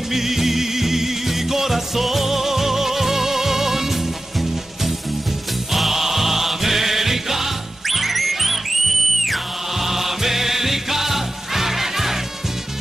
Mi corazón. América. América.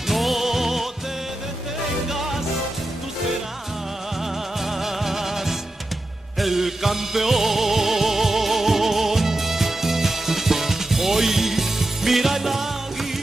No te detengas, tú serás el campeón. Hoy mira.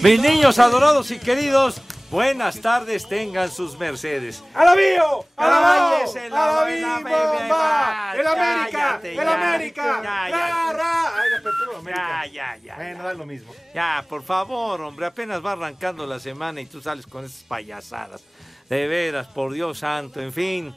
Mis niños adorados y queridos, buenas tardes, tengan sus mercedes. ¡Alabío! ¡Alabao! Cállese la ¡Alabí, buena bomba! ¡El América! ¡El. América! Ya, ya. ¡Ay, la América! Ya, ya, ya. Bueno, da lo mismo. Ya, por favor, hombre, apenas va arrancando la semana y tú sales con esas payasadas. De veras, por Dios santo, en fin.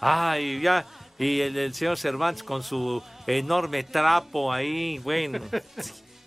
Ay, ya. Y el, el señor Cervantes con su enorme trapo ahí, bueno.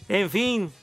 En fin,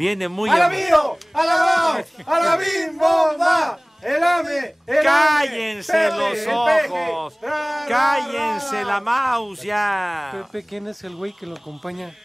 viene muy... ¡Alabío! ¡Alabao! ¡Alabín, bomba! ¡El AME! el AME, Cállense Pepe, los el peje. ojos. Ra, ra, Cállense ra. la mouse ya. Pepe, ¿quién es el güey que lo acompaña?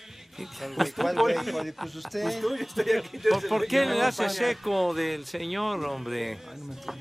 ¿Cuál güey? Pues, pues usted. Pues tú, yo estoy aquí. ¿Por, por qué le haces acompaña. eco del señor, hombre?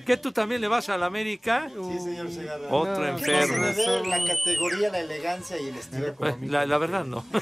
¿Qué tú también le vas a la América? Sí, señor Segarra. Otro No, enfermo. La categoría, la elegancia y el estilo. La, la verdad no.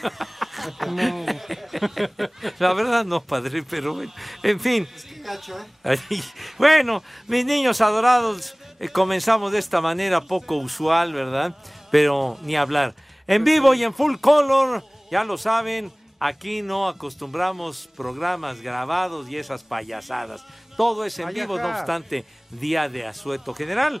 No. La verdad no, padre, pero bueno. En fin. Gacho, ¿eh? Bueno, mis niños adorados, eh, comenzamos de esta manera poco usual, ¿verdad? Pero ni hablar. En vivo y en full color, ya lo saben, aquí no acostumbramos programas grabados y esas payasadas. Todo es en Ay, vivo, no obstante, día de asueto general.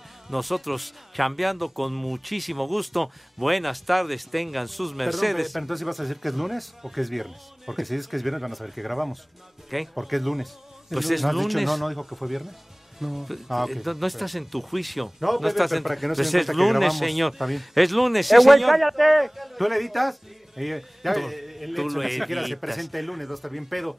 Nosotros chambeando con muchísimo gusto. Buenas tardes, tengan sus Perdón, Mercedes. pero entonces vas a decir que es lunes o que es viernes. Porque si dices que es viernes van a saber que grabamos. ¿Qué? Porque es lunes. Pues es ¿No dicho- no, no dijo que fue viernes. No. Ah, ok. Eh, no, no estás en tu juicio. No, Pepe, estás pero en para que no se Pues es lunes, grabamos. señor. Es lunes, sí, ¡Eh, güey, señor. cállate! ¿Tú le editas? Eh, ya, Tú- eh, el tú Edson lo ni siquiera se presenta el lunes, va a estar bien pedo.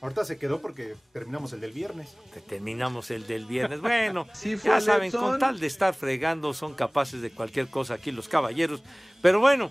Ahorita se quedó porque terminamos el del viernes. Terminamos el del viernes. Bueno, Sí ya saben, Edson. con tal de estar fregando, son capaces de cualquier cosa aquí los caballeros. Pero bueno,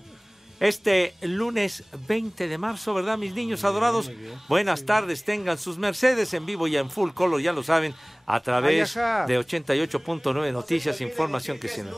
este lunes 20 de marzo, ¿verdad, mis niños adorados? Buenas tardes, tengan sus Mercedes en vivo y en full color, ya lo saben, a través Ay, de 88.9 Noticias, información que se nos...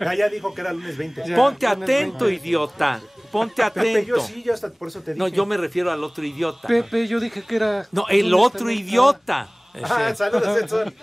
Ya, ya dijo que era lunes 20. Ya. Ponte lunes atento, 20. idiota. Ponte Pepe, yo atento. sí, yo hasta por eso te dije. No, yo me refiero al otro idiota. Pepe, yo dije que era. No, el otro idiota. Ah, Ese- saludos, Edson.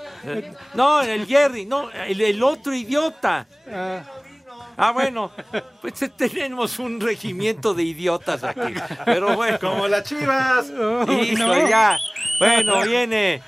No, el Jerry, no, el, el otro idiota. Ah, Ah, bueno, pues tenemos un regimiento de idiotas aquí. Pero bueno, Como las chivas. hijo, ya. Bueno, viene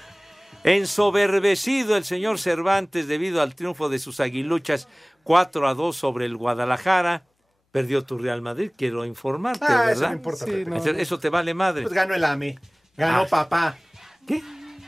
ensoberbecido el señor Cervantes debido al triunfo de sus aguiluchas 4 a 2 sobre el Guadalajara. Perdió tu Real Madrid, quiero informarte, Ah, eso ¿verdad? no importa, Sí, Pepe. no. Eso, eso te vale madre. Pues ganó el AME. Ganó Ah. papá. ¿Qué?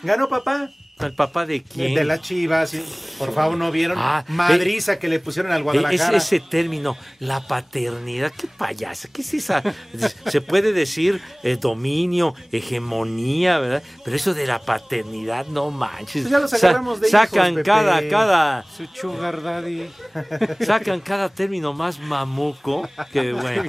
Ganó papá. ¿El papá de quién? De las chivas. sí. Por favor, ¿no vieron? Ah, Madriza que le pusieron al Guadalajara. Ese, ese término, la paternidad, qué payasa, qué es esa? Se puede decir eh, dominio, hegemonía, ¿verdad? Pero eso de la paternidad, no manches. Pues ya los Sa- agarramos de sacan hijos, Pepe. cada, cada, su sugar daddy. sacan cada término más mamuco que bueno,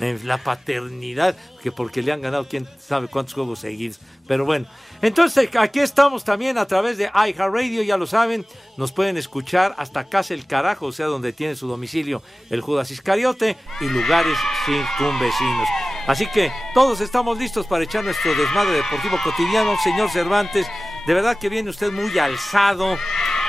eh, la paternidad, que porque le han ganado quién sabe cuántos juegos seguidos. Pero bueno, entonces aquí estamos también a través de iHeartRadio, ya lo saben, nos pueden escuchar hasta casa el carajo, o sea, donde tiene su domicilio el Judas Iscariote y lugares circunvecinos. Así que todos estamos listos para echar nuestro desmadre deportivo cotidiano, señor Cervantes. De verdad que viene usted muy alzado,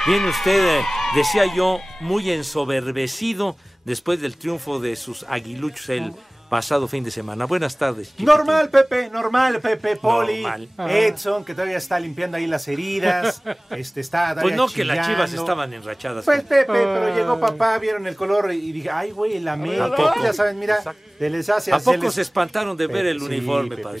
viene usted, eh, decía yo, muy ensoberbecido después del triunfo de sus aguiluchos el pasado fin de semana. Buenas tardes. chiquitín. Normal, Pepe, normal, Pepe, Poli, Normal. Edson, que todavía está limpiando ahí las heridas, este, está Pues no, que las chivas estaban enrachadas. Pues Pepe, pero llegó papá, vieron el color y dije, ay, güey, el América, ¿A poco? ya saben, mira, se les hace ¿A se poco les- se espantaron de ver el Sí, uniforme, Pepe, padre?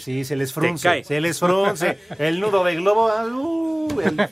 Sí, se les frunce, cae. se les frunce, el nudo de globo, ah, uh, el-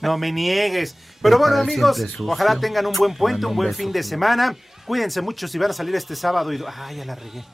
no me niegues. Pero bueno, amigos, ojalá tengan un buen puente, un buen beso fin de semana. Cuídense mucho si van a salir este sábado y... Ah, ya la regué.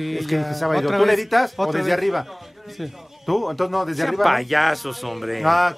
Sí, Es que ya. dije sábado. Otra ¿Tú le editas o desde vez. arriba? Sí. ¿Tú? Entonces no, desde Sean arriba. payasos, hombre. Ah.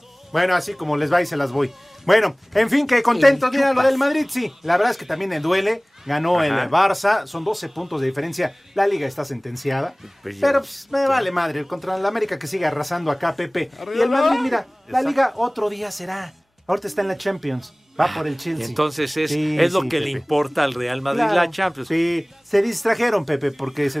Bueno, así como les va y se las voy. Bueno, en fin, que contentos. Mira lo del Madrid, sí. La verdad es que también me duele. Ganó el Ajá. Barça. Son 12 puntos de diferencia. La liga está sentenciada. Pues ya. Pero pues, me vale madre. Contra el América que sigue arrasando acá, Pepe. Y el Madrid, mira, la liga otro día será. Ahorita está en la Champions. Va por el Chelsea. Entonces es, Sí, es lo sí, que le importa al Real Madrid, Claro, la Champions. Sí, se distrajeron, Pepe, porque se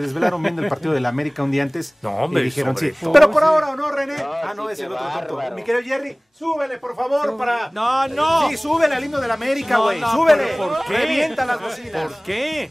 desvelaron viendo el partido del América un día antes. No, hombre, y dijeron sí. todo. Pero por ahora, ¿o no, René? No, ah, no, sí, es el otro tonto. Mi querido Jerry, súbele, por favor, para. No, no. Sí, súbele al himno del América, güey. no, súbele. ¿por qué? Revienta las bocinas. ¿Por qué?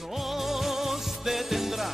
nos detendrá.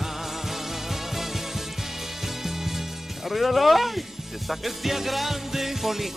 Exacto. Es día grande. Poli,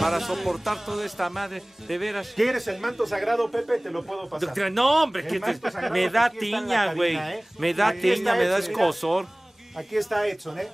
para soportar toda esta madre, de veras. ¿Quieres el manto sagrado, Pepe? Te lo puedo pasar. No, hombre, El que te- manto sagrado me da está tiña, cabina, güey. ¿eh? Me da Aquí tiña, está me da mira. escosor. Aquí está Edson, ¿eh?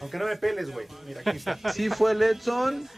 Aunque no me peles, güey. Mira, aquí está. Sí fue el Edson.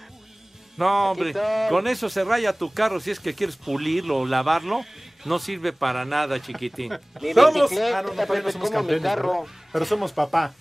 No, hombre, está. con eso se raya tu carro si es que quieres pulirlo o lavarlo. No sirve para nada, chiquitín. Somos. Ah, no, no, no. Pero somos papá.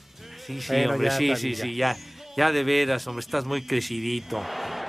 Sí, sí, Bueno, hombre, ya sí, está sí, sí, ya. Ya de veras, hombre, estás muy crecidito.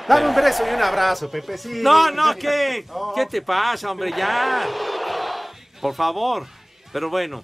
Dame un beso y un abrazo, Pepe. Sí. No, no, ¿qué? No. ¿Qué te pasa, hombre? Ya. Por favor. Pero bueno,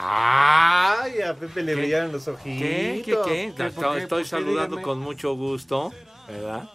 Ay, a Pepe le ¿Qué? brillaron los ojitos. ¿qué? ¿Qué? ¿Qué? ¿Qué? ¿Por Estoy qué? ¿Por qué? saludando Dígame. con mucho gusto, ¿verdad?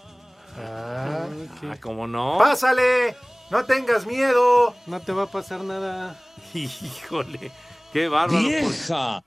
Ah. Ah, ¿cómo no? Pásale, no tengas miedo. No te va a pasar nada. Híjole, qué bárbaro. pues. Vieja.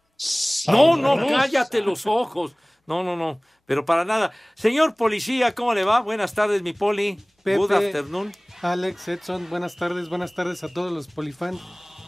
No, no, cállate los ojos. No, no, no. Pero para nada. Señor policía, ¿cómo le va? Buenas tardes, mi poli. Pepe. Good afternoon. Alex, Edson, buenas tardes, buenas tardes a todos los polifans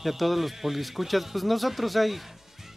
y a todos los poliscuchas. Pues nosotros hay,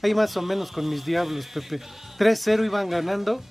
hay más o menos con mis diablos, Pepe. 3-0 iban ganando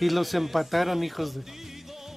y los empataron, hijos de...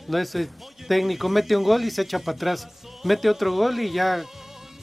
No, ese técnico mete un gol y se echa para atrás. Mete otro gol y ya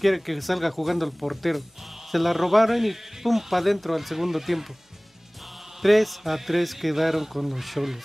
quiere que salga jugando el portero. Se la robaron y pum, para adentro al segundo tiempo. 3 a 3 quedaron con los cholos.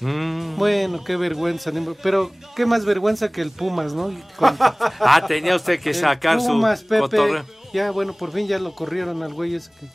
Mm. Bueno, qué vergüenza. Pero qué más vergüenza que el Pumas, ¿no? Con- Ah, tenía usted que el sacar Pumas, su Pepe. cotorreo. Ya, bueno, por fin ya lo corrieron al güey ese que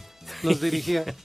los dirigía.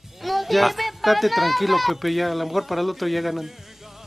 Ya, date tranquilo, Pepe, ya, a lo mejor para el otro ya ganan.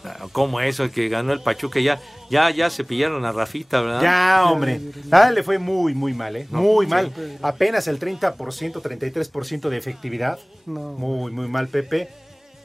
Ah, ¿Cómo eso? El que ganó el Pachuca ya, ya, ya se pillaron a Rafita, ¿verdad? Ya, hombre. Nada, le fue muy, muy mal, ¿eh? Muy mal. Apenas el 30%, 33% de efectividad. No. Muy, muy mal, Pepe.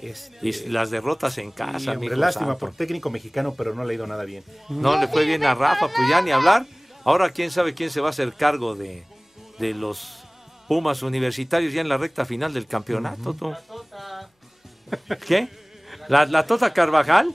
Este, Y las derrotas en casa, sí, hombre, lástima santo. por técnico mexicano, pero no le ha ido nada bien. No le fue bien a Rafa, pues ya ni hablar. Ahora quién sabe quién se va a hacer cargo de, de los Pumas universitarios ya en la recta final del campeonato. tú. ¿Qué? ¿La, ¿La Tota Carvajal?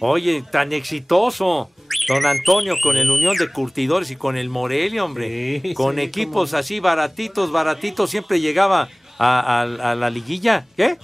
Oye, tan exitoso. Don Antonio con el Unión de Curtidores y con el Morelia, hombre. Sí, con sí, equipos así baratitos, baratitos, siempre llegaba a, a- a la liguilla. ¿Qué?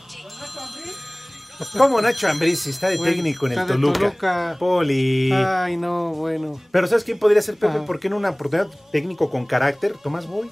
¿Cómo Nacho Ambriz si está de técnico en el Toluca? Toluca. Poli. Ay, no, bueno. Pero ¿sabes quién podría ser Pepe? Ah. ¿Por qué no una oportunidad técnico con carácter? Tomás Boy.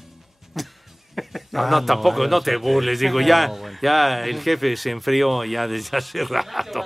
No, Ah, no, no, tampoco, no, te burles, digo, ya, ya el jefe se enfrió ya desde hace rato.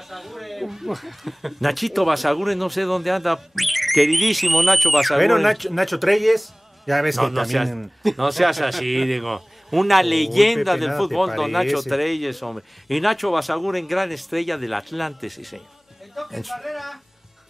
Nachito Basagure, no sé dónde anda, queridísimo Nacho Basagure. Bueno, Nacho, Nacho Treyes. Ya ves no, que no también... seas, no seas así, digo. Una leyenda Pepe, del fútbol, don Nacho. Treyes, hombre. Y Nacho Basagure, en gran estrella del Atlante, sí, señor.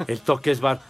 El toque es bar.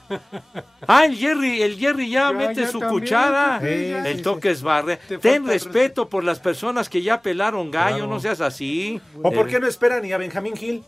Ah, el Jerry, el Jerry ya, Ya, mete ya su también, cuchara. sí, el toque es barre. Te Ten respeto por las personas que ya pelaron gallo, Claro. no seas así. ¿O por Eh, qué no esperan ni a Benjamín Gil?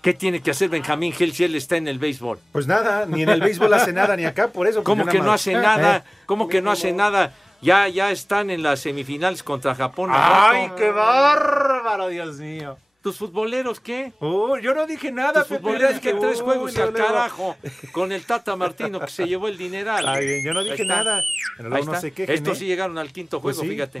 ¿Qué tiene que hacer Benjamín Gil si él está en el béisbol? Pues nada, ni en el béisbol hace nada, ni acá, por eso. pues ¿Cómo yo que no hace nada? ¿Eh? ¿Cómo que no hace nada? Ya, ya están en las semifinales contra Japón. ¡Ay, qué bárbaro, Dios mío! ¿Tus futboleros qué? Oh, yo no dije nada, Tus futboleros que tres Uy, juegos y al carajo con el Tata Martino que se llevó el dineral. Ay, bien, yo no Ahí dije está. nada. Pero Ahí está. se quejen, Estos ¿eh? sí llegaron al quinto Pues juego, sí, fíjate.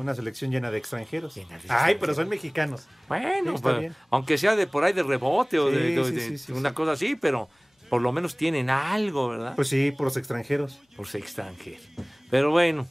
Una selección llena de extranjeros. de Ay, extranjeros. pero son mexicanos. Bueno, Sí, está pues, bien. aunque sea de por ahí de rebote o de, Sí, de- sí, de- sí, sí, una sí. cosa así, pero por lo menos tienen algo, ¿verdad? Pues sí, por los extranjeros. por ser extranjeros. Pero bueno.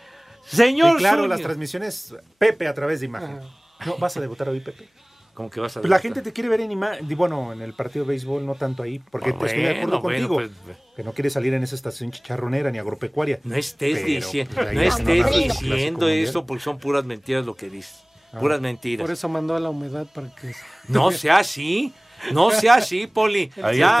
Señor y claro, Zúñiga. las transmisiones Pepe a través de imagen. No, vas a debutar hoy, Pepe. ¿Cómo que vas a Pues la gente te quiere ver en imagen, bueno, en el partido de béisbol, no tanto ahí, porque Ah, te estoy de acuerdo bueno, contigo. bueno, que no quieres salir en esa estación chicharronera ni agropecuaria. No estés, Pero, dici- pues, no estés diciendo eso porque son puras mentiras lo que dices. Puras mentiras. Por eso mandó a la humedad para que... No sea así. No sea así, Poli. Ahí Ya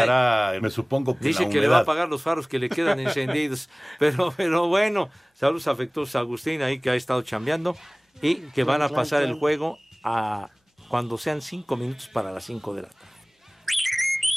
estará, me supongo que Dice la que le va a pagar los faros que le quedan encendidos. Pero, pero bueno, saludos afectuosos a Agustín ahí que ha estado chambeando y que van a pasar el juego a cuando sean cinco minutos para las cinco de la tarde.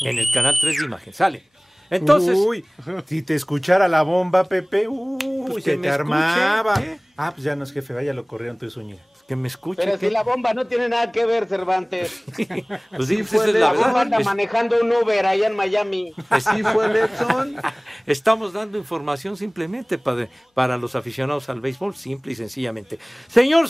En el canal 3 de imagen. Sale. Entonces, Uy, si te escuchara la bomba, Pepe, uy, Pues que se te armaba. ¿eh? Ah, pues ya no es jefe, vaya, lo corrieron tu sueño. que me escuche. Pero si la bomba no tiene nada que ver, Cervantes. Pues sí, pues fue esa es el- la la bomba anda Es- manejando un Uber allá en Miami. Sí fue el Edson. Estamos dando información simplemente para, para los aficionados al béisbol, simple y sencillamente. Señor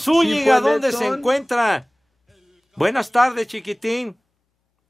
Zúñiga, fue ¿dónde se encuentra? Buenas tardes, chiquitín.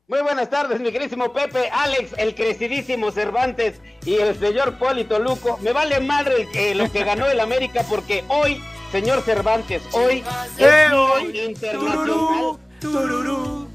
Muy buenas tardes, mi querísimo Pepe, Alex, el crecidísimo Cervantes y el señor Polito Luco. Me vale madre el que- lo que ganó el América porque hoy, señor Cervantes, hoy es ¡Eh, Día hoy! Internacional. Tururú.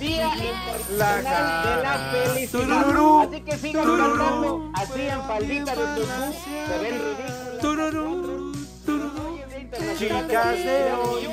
Día Internacional de la Felicidad. Tururú. Así que sigan cantando así en faldita de tutú. Se ven ridículos. Tururú, tururú. Hoy es Día Internacional Chicas de hoy.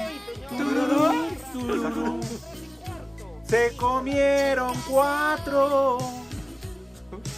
Se comieron cuatro.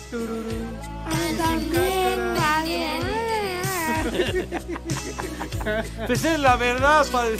Tururú. Pues es la verdad, padre.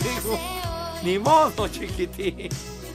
Ni modo, chiquitín.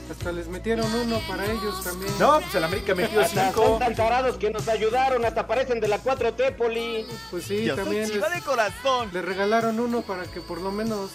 Hasta les metieron uno para ellos también. No, pues el América metió Hasta cinco. son tan tarados que nos ayudaron, hasta parecen de la 4T, Poli. Pues sí, Yo soy también chiva les, de corazón. les regalaron uno para que por lo menos...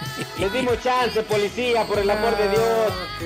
Les dimos chance, policía, por el amor de Dios. Ah, ok.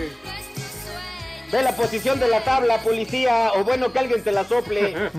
Ve la posición de la tabla, policía, o bueno, que alguien te la sople.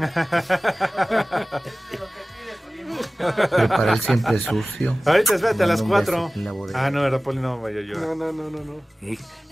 Pero para él siempre es sucio. Ahorita espérate a las Manda un cuatro. beso en la bodega. Ah, no, verdad, Poli, no vaya yo. No, no, no, no, no.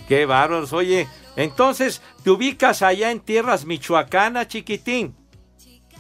Qué bárbaros. Oye, entonces, ¿te ubicas allá en tierras michoacanas, chiquitín?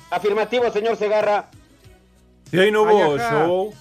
Afirmativo, señor Segarra. Y ahí no hubo show.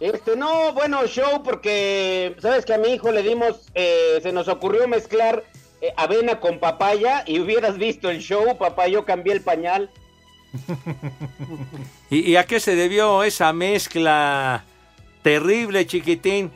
Este, no, bueno, show, porque, ¿sabes que a mi hijo le dimos, eh, se nos ocurrió mezclar eh, avena con papaya y hubieras visto el show, papá, yo cambié el pañal. ¿Y, y a qué se debió esa mezcla terrible, chiquitín?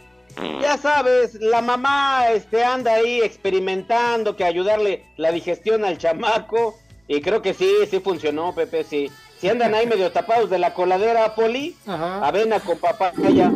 Ya sabes, la mamá este, anda ahí experimentando que ayudarle la digestión al chamaco. Y creo que sí, sí funcionó, Pepe, sí. Si andan ahí medio tapados de la coladera, Poli, Ajá. avena con papaya.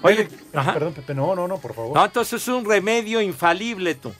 Oye, ajá. Perdón, Pepe, no, no, no, por favor. No, entonces es un remedio infalible, tú.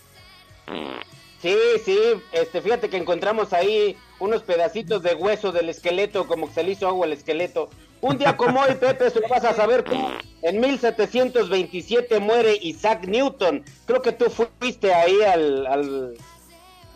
Sí, sí, este, fíjate que encontramos ahí unos pedacitos de hueso del esqueleto, como que se le hizo agua al esqueleto. Un día como hoy, Pepe, eso lo vas a saber tú. En 1727 muere Isaac Newton. Creo que tú fuiste ahí al, al,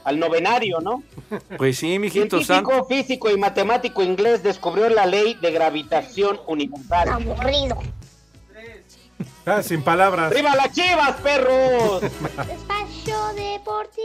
al novenario, ¿no? Pues sí, mijito santo. Científico, físico y matemático inglés descubrió la ley de gravitación universal. Aburrido. Ah, sin palabras. ¡Arriba las chivas, perros! Espacio Deportivo.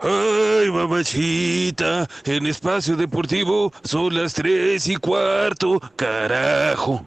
Ay, mamachita, en espacio deportivo son las tres y cuarto, carajo.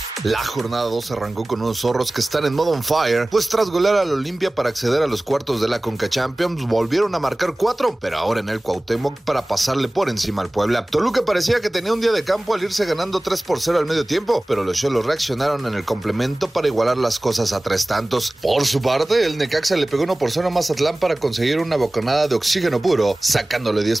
La jornada 2 arrancó con unos zorros que están en modo on fire, pues tras golear al Olimpia para acceder a los cuartos de la Conca Champions, volvieron a marcar cuatro, pero ahora en el Cuauhtémoc para pasarle por encima al Puebla. Toluca parecía que tenía un día de campo al irse ganando 3 por 0 al medio tiempo, pero los Cholos reaccionaron en el complemento para igualar las cosas a tres tantos. Por su parte, el Necaxa le pegó 1 por 0 a Mazatlán para conseguir una bocanada de oxígeno puro, sacándole 10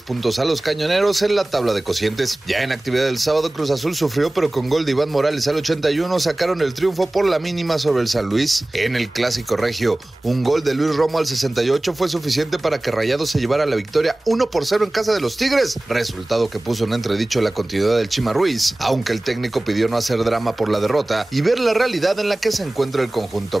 puntos a los cañoneros en la tabla de cocientes. Ya en actividad del sábado, Cruz Azul sufrió, pero con gol de Iván Morales al 81 mexicanos sacaron el triunfo por la mínima sobre el San Luis. En el clásico regio, un gol de Luis Romo al 68 fue suficiente para que Rayados se llevara la victoria 1 por 0 en casa de los Tigres, resultado que puso en entredicho la continuidad del Chima Ruiz, aunque el técnico pidió no hacer drama por la derrota y ver la realidad en la que se encuentra el conjunto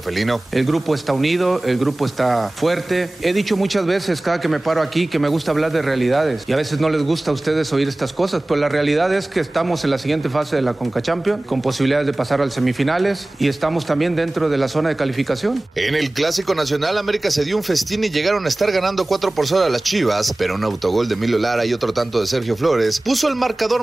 felino. El grupo está unido, el grupo está fuerte. He dicho muchas veces cada que me paro aquí que me gusta hablar de realidades y a veces no les gusta a ustedes oír estas cosas, pero la realidad es que estamos en la siguiente fase de la Conca Champions con posibilidades de pasar al semifinales y estamos también dentro de la zona de calificación. En el clásico nacional, América se dio un festín y llegaron a estar ganando 4 por 0 a las Chivas, pero un autogol de Milo Lara y otro tanto de Sergio Flores puso el marcador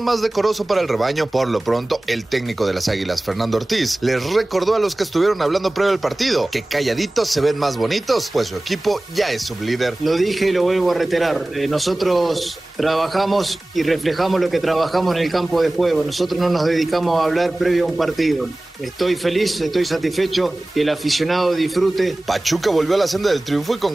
más decoroso para el rebaño. Por lo pronto, el técnico de las Águilas, Fernando Ortiz, les recordó a los que estuvieron hablando previo al partido que calladitos se ven más bonitos, pues su equipo ya es sublíder. Lo dije y lo vuelvo a reiterar. Eh, nosotros trabajamos y reflejamos lo que trabajamos en el campo de juego. Nosotros no nos dedicamos a hablar previo a un partido. episodio Estoy feliz, estoy satisfecho que el aficionado disfrute. Pachuca volvió a la senda del triunfo y con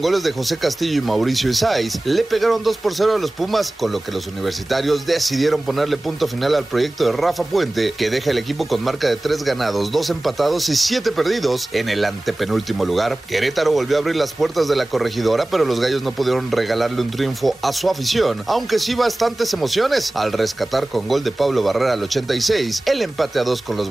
goles de José Castillo y Mauricio Isais le pegaron 2 por 0 a los Pumas, con lo que los universitarios decidieron ponerle punto final al proyecto de Rafa Puente, que deja el equipo con marca de 3 ganados, 2 empatados y 7 perdidos en el antepenúltimo lugar. Querétaro volvió a abrir las puertas de la corregidora, pero los gallos no pudieron regalarle un triunfo a su afición, aunque sí bastantes emociones al rescatar con gol de Pablo Barrera al 86 el empate a 2 con los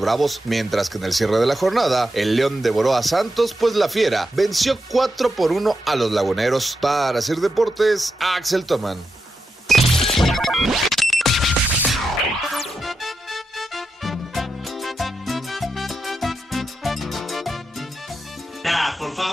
Bravos, mientras que en el cierre de la jornada el León devoró a Santos, pues la Fiera venció 4 por 1 a los Laguneros. Para Sir Deportes, Axel Toman.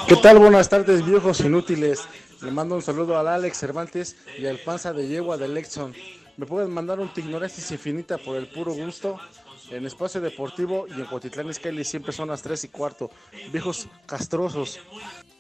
¿Qué tal? Buenas tardes, viejos inútiles. Le mando un saludo al Alex Cervantes y al panza de yegua de Lexon. ¿Me pueden mandar un ignorancia infinita por el puro gusto? En Espacio Deportivo y en Cotitlán Izcalli siempre son las 3 y cuarto. Viejos castrosos.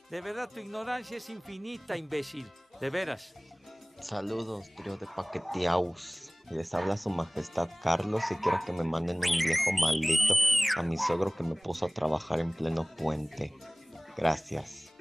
De verdad, tu ignorancia es infinita, imbécil. De veras. Saludos, trío de paqueteaus. Les habla su majestad Carlos y quiero que me manden un viejo maldito a mi suegro que me puso a trabajar en pleno puente. Gracias.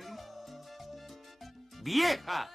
¡Vieja!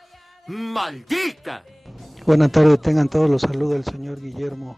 ¡Maldita! Buenas tardes, tengan todos los saludos del señor Guillermo.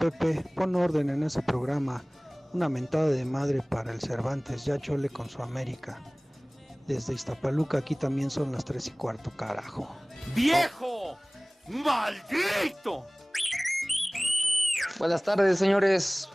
Pepe, pon orden en ese programa. Una mentada de madre para el Cervantes, ya chole con su América. Desde Iztapaluca aquí también son las 3 y cuarto, carajo. ¡Viejo! ¡Maldito! Buenas tardes, señores.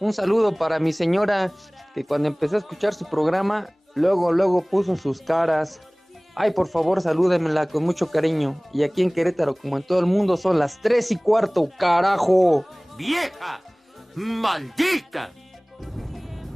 Un saludo para mi señora, que cuando empecé a escuchar su programa, luego, luego puso sus caras. Ay, por favor, salúdenmela con mucho cariño. Y aquí en Querétaro, como en todo el mundo, son las 3 y cuarto, carajo. ¡Vieja! ¡Maldita!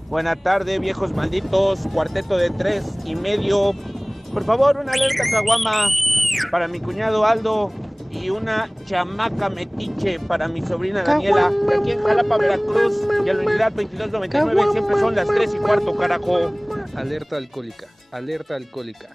Buenas tardes, viejos malditos. Cuarteto de tres y medio. Por favor, una alerta caguama para mi cuñado Aldo y una chamaca metiche para mi sobrina Daniela. De aquí en Jalapa, Veracruz. Y al unidad 2299 siempre son las 3 y cuarto, carajo. Alerta alcohólica, alerta alcohólica.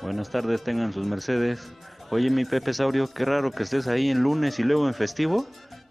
Buenas tardes, tengan sus mercedes. Oye, mi Pepe Saurio, qué raro que estés ahí en lunes y luego en festivo.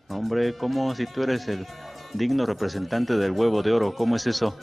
Hombre, como si tú eres el digno representante del huevo de oro, ¿cómo es eso?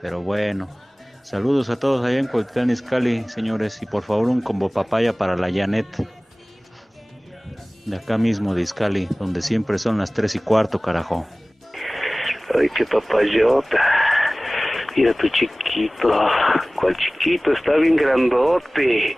Pero bueno, saludos a todos allá en Coitlán Izcalli, señores, y por favor un combo papaya para la Janet. De acá mismo de Izcalli, donde siempre son las tres y cuarto, carajo. Ay, qué papayota. Mira tu chiquito. ¿Cuál chiquito? Está bien grandote.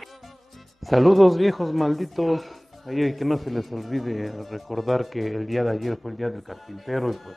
Saludos viejos malditos. Ahí que no se les olvide recordar que el día de ayer fue el día del carpintero y pues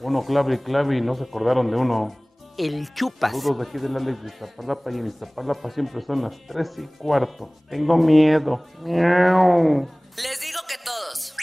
uno clave y clave y no se acordaron de uno. El chupas. Saludos de aquí del Alex de Iztapalapa y en Iztapalapa siempre son las 3 y cuarto. Tengo miedo. Miau. Les digo que todos.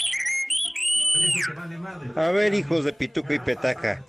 A ver, hijos de Pituco y Petaca.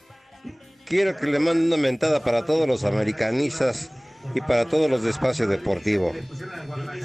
Quiero que le manden una mentada para todos los americanistas y para todos los de espacio deportivo.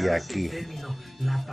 Y aquí,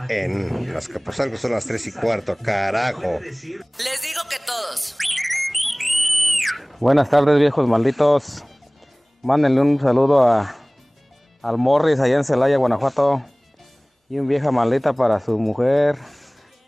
en las Capozalco son las 3 y cuarto, carajo. Les digo que todos. Buenas tardes, viejos malditos. Mándenle un saludo a, al Morris allá en Celaya, Guanajuato. Y un vieja maldita para su mujer,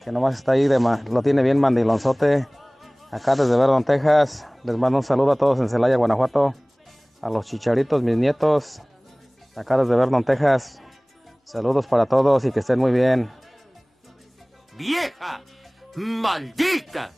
que nomás está ahí, de lo tiene bien mandilonzote. Acá desde Verdon, Texas. Les mando un saludo a todos en Celaya, Guanajuato. A los chicharitos, mis nietos. Acá desde Verdon, Texas. Saludos para todos y que estén muy bien. ¡Vieja! ¡Maldita!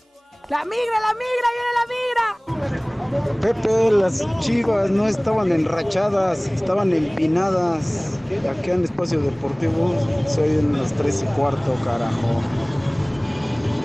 ¡La migra, la migra, viene la migra! Pepe, las chivas no estaban enrachadas, estaban empinadas. Aquí en Espacio Deportivo soy en las 3 y cuarto, carajo.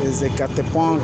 Desde Catepunk.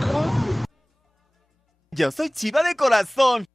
Yo soy chiva de corazón.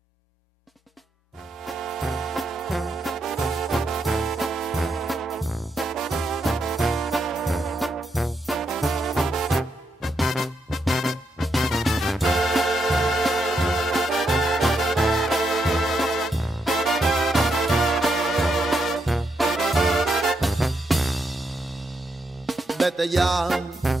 Vete ya.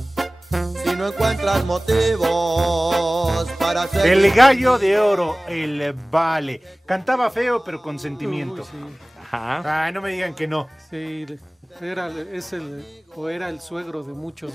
Si no encuentras motivos para hacer. El gallo de oro, el vale. Cantaba feo, pero con sentimiento. Uy, sí. Ay, no me digan que no. Sí, era, es el, o era el suegro de muchos.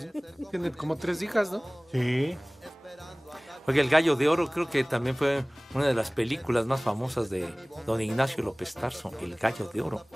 Tiene como tres hijas, ¿no? Sí. Oye, El Gallo de Oro creo que también fue una de las películas más famosas de don Ignacio López Tarso, El Gallo de Oro.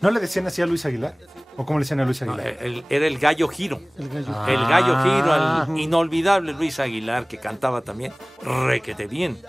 ¿No le decían así a Luis Aguilar? ¿O cómo le decían a Luis Aguilar? El- era el Gallo Giro. El Gallo, El Gallo Giro, Ah. al inolvidable Luis Aguilar, que cantaba también requete bien.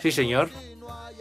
Sí, señor.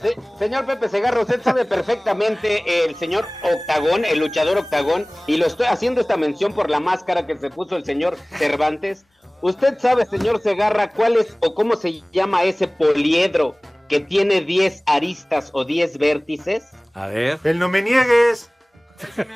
Sí, señor Pepe Segarra, usted sabe perfectamente el señor Octagón, el luchador Octagón, y lo estoy haciendo esta mención por la máscara que se puso el señor Cervantes. ¿Usted sabe, señor Segarra, cuál es o cómo se llama ese poliedro que tiene 10 aristas o 10 vértices? A ver. El no me niegues.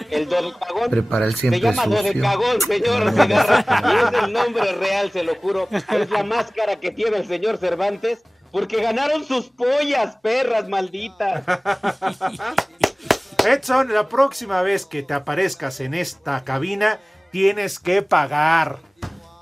El dodecagón. Prepara el Se siempre llama sucio. dodecagón, señor Segarra. Y es el nombre real, se lo juro. Es la máscara que tiene el señor Cervantes. Porque ganaron sus pollas, perras malditas. Edson, la próxima vez que te aparezcas en esta cabina, tienes que pagar.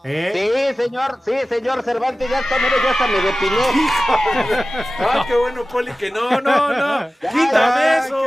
¿Eh? Sí, señor, sí, señor Cervantes, ya está, mire, ya hasta me depilé. Ah, qué bueno, Poli, que no, no, no. Ya, Quítame ya, eso.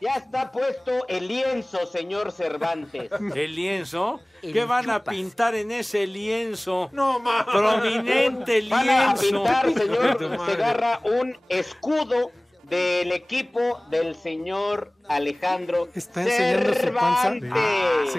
Ya está puesto el lienzo, señor Cervantes. ¿El lienzo? ¿Qué van a pintar en ese lienzo? No, ma. Prominente Van a lienzo. pintar, señor madre. Segarra, un escudo del equipo del señor Alejandro Está enseñando su panza. Cervantes. Sí.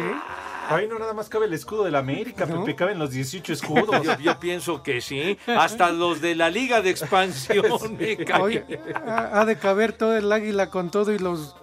Ahí no nada más cabe el escudo de la América, Pepe, caben los 18 escudos. Yo, yo pienso que sí. Hasta los de la Liga de Expansión. Oye, ha ha de caber todo el águila con todo y los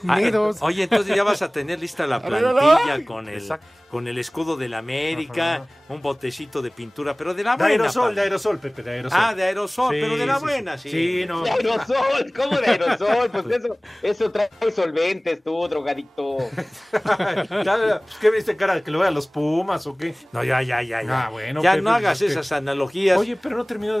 Ah, nidos. Oye, entonces ya vas a tener lista la plantilla con el, Exacto. Con el escudo de la América, un botecito de pintura, pero de la De buena. aerosol, padre. de aerosol, Pepe, de aerosol. Ah, de aerosol, Sí, pero de la sí, buena, sí. Sí, no. De aerosol, ¿cómo de aerosol? Pues eso, eso trae solventes tú, drogadicto. Pues, ¿Qué viste, cara? ¿Que lo vean los Pumas o qué? No, ya, ya, ya. Ya, Ah, bueno, ya Pepe, no hagas pues, es que- esas analogías. Oye, pero no terminó de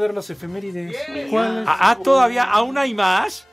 ver los efemérides. ¿Cuáles? ah, ah, todavía, aún hay más.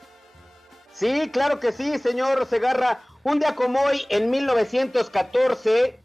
Sí, claro que sí, señor Segarra. Un día como hoy, en 1914.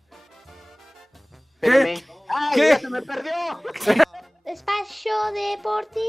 Espérame. ¡Ay, ¿Qué? ya se me perdió! Espacio Deportivo.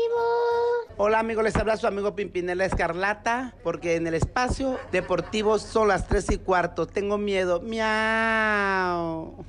Hola amigos, les habla su amigo Pimpinela Escarlata, porque en el espacio deportivo son las 3 y cuarto. Tengo miedo. Miau.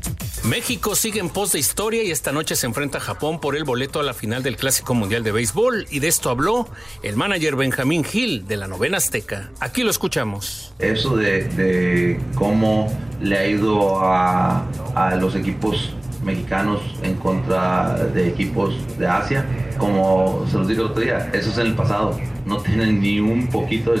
México sigue en pos de historia y esta noche se enfrenta a Japón por el boleto a la final del Clásico Mundial de Béisbol y de esto habló el manager Benjamín Gil de la novena Azteca. Aquí lo escuchamos. Eso de, de cómo le ha ido a, a los equipos mexicanos en contra de equipos de Asia, como se los dije el otro día, eso es en el pasado, no tiene ni un poquito de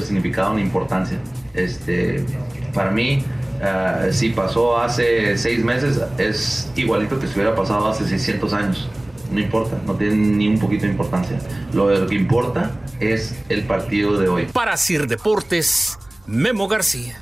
significado ni importancia. Este, para mí, ah, si pasó hace seis meses, es igualito que si hubiera pasado hace 600 años. No importa, no tiene ni un poquito de importancia. Lo, lo que importa es el partido de hoy. Para Sir Deportes, Memo García.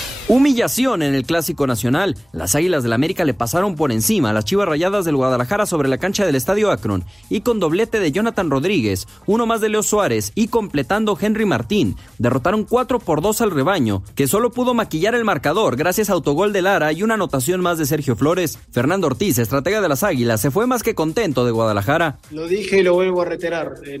Humillación en el Clásico Nacional. Las Águilas del América le pasaron por encima a las Chivas Rayadas del Guadalajara sobre la cancha del Estadio Akron y con doblete de Jonathan Rodríguez, uno más de Leo Suárez y completando Henry Martín, derrotaron 4 por 2 al rebaño, que solo pudo maquillar el marcador gracias a autogol de Lara y una anotación más de Sergio Flores. Fernando Ortiz, estratega de las Águilas, se fue más que contento de Guadalajara. Lo dije y lo vuelvo a reiterar. Eh,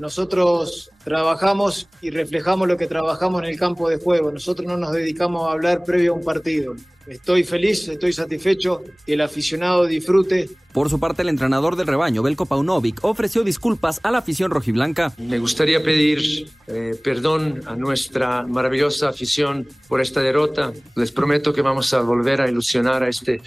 nosotros trabajamos y reflejamos lo que trabajamos en el campo de juego. Nosotros no nos dedicamos a hablar previo un partido. Estoy feliz, estoy satisfecho, que el aficionado disfrute. Por su parte, el entrenador del rebaño, Belko Paunovic, ofreció disculpas a la afición rojiblanca. Me gustaría pedir eh, perdón a nuestra maravillosa afición por esta derrota. Les prometo que vamos a volver a ilusionar a este,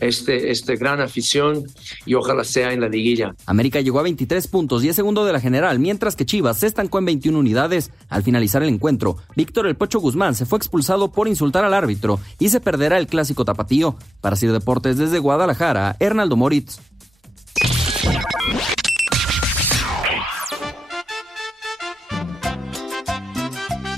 este, este gran afición y ojalá sea en la liguilla. América llegó a 23 puntos y es segundo de la general, mientras que Chivas se estancó en 21 unidades. Al finalizar el encuentro, Víctor El Pocho Guzmán se fue expulsado por insultar al árbitro y se perderá el clásico tapatío. Para Sir Deportes desde Guadalajara, Hernaldo Moritz.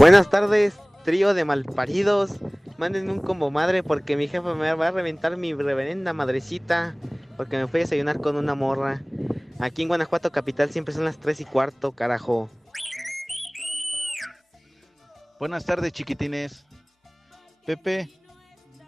Buenas tardes, trío de malparidos. Mándenme un combo madre porque mi jefa me va a reventar mi reverenda madrecita porque me fui a desayunar con una morra. Aquí en Guanajuato capital siempre son las 3 y cuarto, carajo. Buenas tardes, chiquitines. Pepe,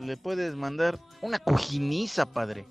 ¿le puedes mandar una cojiniza, padre?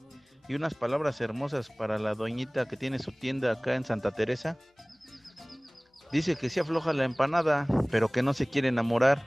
Y unas palabras hermosas para la doñita que tiene su tienda acá en Santa Teresa. Dice que se afloja la empanada, pero que no se quiere enamorar.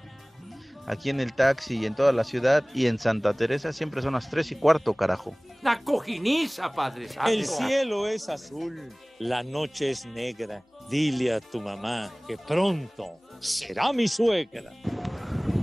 Aquí en el taxi y en toda la ciudad y en Santa Teresa siempre son las 3 y cuarto, carajo. La cojiniza, padre. santo. El cielo es azul, la noche es negra. Dile a tu mamá que pronto será mi suegra.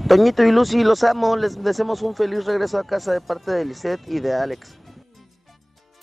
Toñito y Lucy, los amo. Les deseamos un feliz regreso a casa de parte de Lisette y de Alex.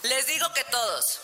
Les digo que todos.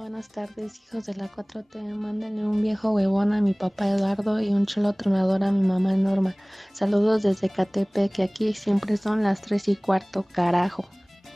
Buenas tardes, hijos de la 4T. Mándenle un viejo huevón a mi papá Eduardo y un chulo tronador a mi mamá Norma. Saludos desde KTP, que aquí siempre son las 3 y cuarto, carajo.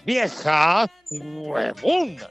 Vieja huevona.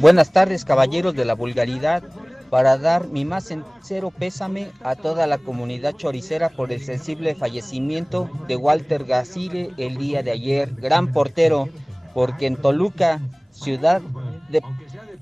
Buenas tardes, caballeros de la vulgaridad. Para dar mi más sincero pésame a toda la comunidad choricera por el sensible fallecimiento de Walter Gacire el día de ayer, gran portero, porque en Toluca, ciudad de-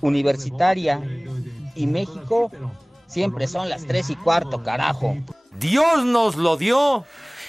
universitaria y México, siempre son las tres y cuarto, carajo. Dios nos lo dio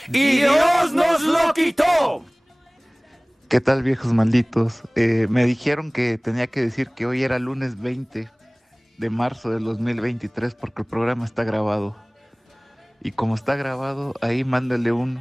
y Dios nos lo quitó. ¿Qué tal viejos malditos? Eh, me dijeron que tenía que decir que hoy era lunes 20 de marzo del 2023 porque el programa está grabado. Y como está grabado, ahí mándale un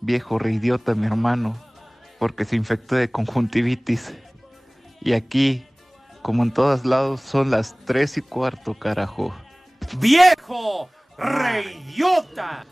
viejo reidiota a mi hermano porque se infectó de conjuntivitis. Y aquí, como en todos lados, son las 3 y cuarto, carajo. ¡Viejo! ¡Reyota!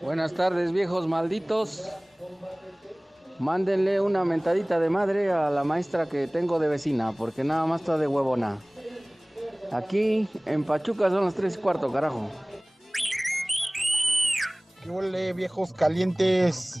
Buenas tardes, viejos malditos. Mándenle una mentadita de madre a la maestra que tengo de vecina, porque nada más está de huevona. Aquí en Pachuca son las 3 y cuarto, carajo. ¿Qué huele, viejos calientes?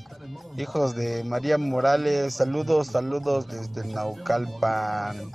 Hijos de María Morales, saludos, saludos desde Naucalpan.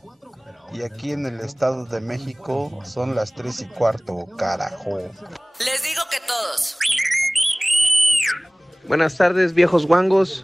Y aquí en el Estado de México son las 3 y cuarto, carajo. Les digo que todos. Buenas tardes, viejos guangos.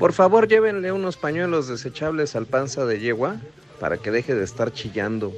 Por favor, llévenle unos pañuelos desechables al panza de yegua para que deje de estar chillando.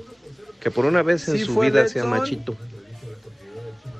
Que por una vez en Sí su vida sea machito.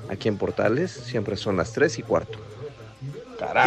Aquí en Portales siempre son las 3 y cuarto.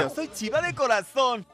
Yo soy chiva de corazón.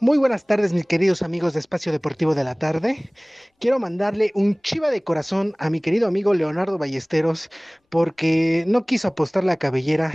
Muy buenas tardes, mis queridos amigos de Espacio Deportivo de la Tarde. Quiero mandarle un chiva de corazón a mi querido amigo Leonardo Ballesteros porque no quiso apostar la cabellera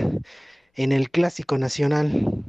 en el Clásico Nacional.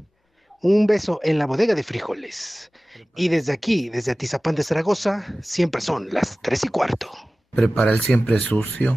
Un beso en la bodega de frijoles. Y desde aquí, desde Atizapán de Zaragoza, siempre son las tres y cuarto. Prepara el siempre sucio.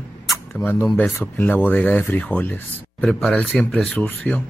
Te mando un beso en la bodega de frijoles. Prepara el siempre sucio.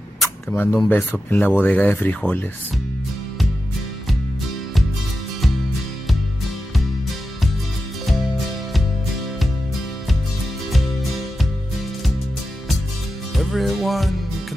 Te mando un beso en la bodega de frijoles.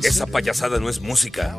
Esa payasada no es música.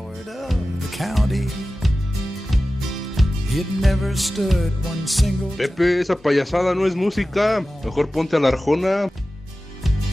Pepe, esa payasada no es música. Mejor ponte a la arjona.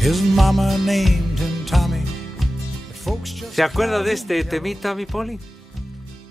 His mama named him Tommy. The folks just ¿Se acuerda de este temita, mi Poli?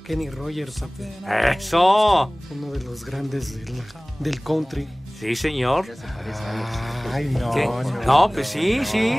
Kenny Rogers, ¡Eso! uno de los grandes del, del country. Sí, señor. Ay, no. ¿Qué? no. No, pues sí, sí.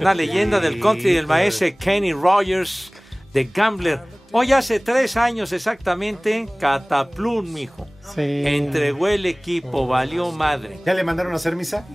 Una leyenda del country del maestro Kenny Rogers, de Gambler. Hoy hace tres años exactamente, Cataplún, mijo. Entregó el equipo, valió madre. ¿Ya le mandaron a hacer misa?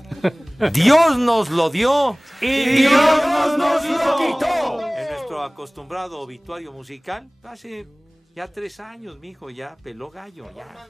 Dios nos lo dio y, Y Dios nos nos lo quitó. En nuestro acostumbrado obituario musical, hace ya tres años, mijo, ya peló gallo, ya.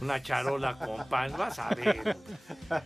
Una charola con pan, vas a ver.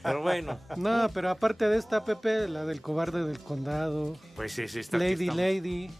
Pero bueno, No, pero aparte de esta, Pepe, la del cobarde del condado. pues es esta que Lady, estamos- Lady.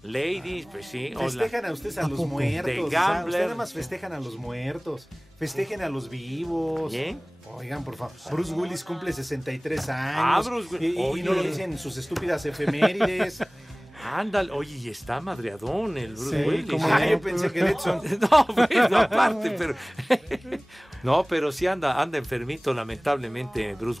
Ladies, pues sí. Festejan a ustedes a los muertos. De o sea, ustedes nada más festejan a los muertos. Festejen a los vivos. ¿Bien? Oigan, por favor. Bruce Willis cumple 63 Ah, años. Bruce y, Willis. y- y no lo dicen en sus estúpidas efemérides. Ándale, oye, y está madreadón el Bruce Sí, Willis. no. Ah, yo pensé que Edson. no, aparte, pero. no, pero sí anda, anda enfermito, lamentablemente, Bruce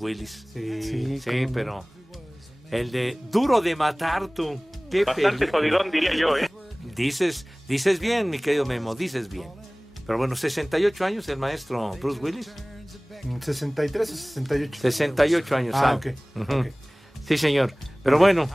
Willis. Sí, Sí, Sí, no. pero. El de Duro de Matar, tú. Qué Bastante película. jodidón, diría yo, ¿eh? Dices, dices bien, mi querido Memo, dices bien. Pero bueno, 68 años el maestro Bruce Willis. 63 o 68. 68 años. Ah. Ujú. Sí, señor. Pero bueno,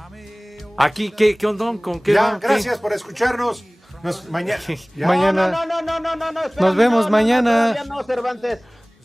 aquí, ¿qué, qué ondón? ¿Con qué Ya, va? ¿Qué? gracias por escucharnos. Nos, mañana. ya. Mañana. No, no, no, no, no, no. espérame, Nos vemos no, no, mañana. No, no, Cervantes.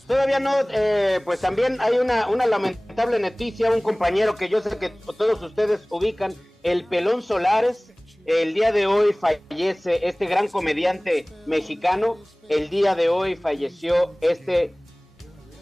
Todavía no, eh, pues también hay una, lamentable noticia, un compañero que yo sé que todos ustedes ubican, el Pelón Solares, el día de hoy fallece este gran comediante mexicano, el día de hoy falleció este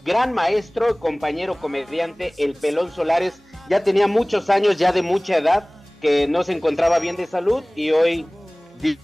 gran maestro, compañero comediante, el Pelón Solares, ya tenía muchos años, ya de mucha edad, que no se encontraba bien de salud y hoy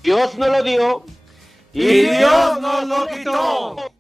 Dios no lo dio Y Dios nos lo quitó.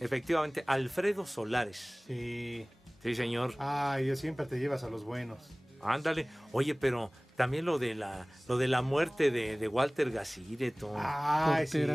Efectivamente, Alfredo Solares. Sí. Sí, señor. Ay, yo siempre te llevas a los buenos. Ándale. Oye, pero también lo de la, lo de la muerte de, de Walter Gacire, tú. Ay, sí.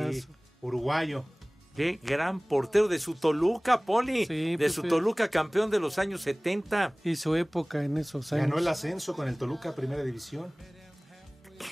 Uruguayo. Qué gran portero de su Toluca, Poli. Sí, de pues, su. Toluca, campeón de los años 70. Y su época en esos años. Ganó el ascenso con el Toluca Primera División.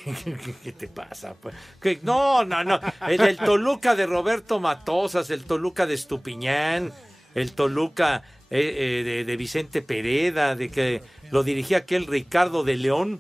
¿Qué te pasa? ¿Qué? No, no, no. El Toluca de Roberto Matosas, el Toluca de Estupiñán, el Toluca eh, eh, de, de Vicente Pereda, de que lo dirigía aquel Ricardo de León,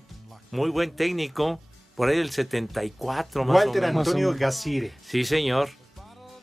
muy buen técnico, por ahí del 74 más Walter o menos. Antonio Gacire. Sí, señor.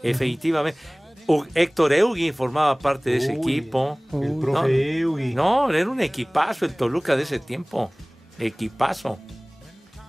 Efectivamente. U- Héctor Eugui formaba parte de ese Uy, equipo. el No, profe Eugui. No, era un equipazo el Toluca de ese tiempo. Equipazo.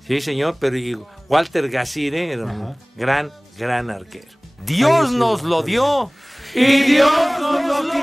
Sí, señor, pero y Walter Gacire era un gran, gran arquero. Dios nos lo dio y Dios nos lo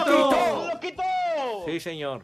quitó. Sí, señor.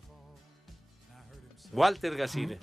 Walter Gacire.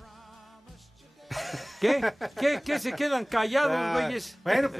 ¿Qué? ¿Qué? ¿Qué se quedan callados, Ah, güeyes? bueno.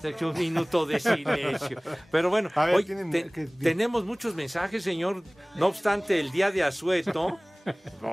Se echó un minuto de silencio. Pero bueno, ver, hoy tienen te- que- tenemos muchos mensajes, señor. No obstante, el día de Asueto,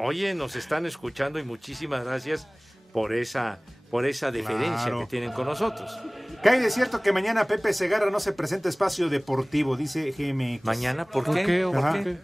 oye, nos están escuchando y muchísimas gracias por esa, por esa deferencia Claro. que tienen con nosotros. Cae de cierto que mañana Pepe Segarra no se presenta a espacio deportivo, dice GMX. ¿Mañana? ¿Por ¿Por qué? qué? ¿O por Ajá. qué?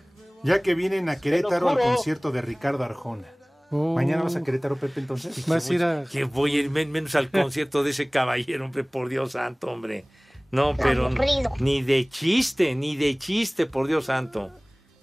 Ya que vienen a Querétaro al concierto de Ricardo Arjona. Oh. ¿Mañana vas a Querétaro, Pepe, entonces? Vas a ir a... Que voy a ir men- menos al concierto de ese caballero, hombre, por Dios santo, hombre. No, pero ni de chiste, ni de chiste, por Dios santo.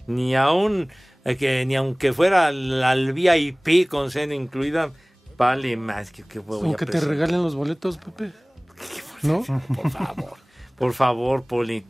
Ni aún, eh, que, ni aunque fuera al, al VIP con cena incluida, vale más que, que voy O a que te regalen los boletos, Pepe. ¿No? Por favor, por favor, Poli.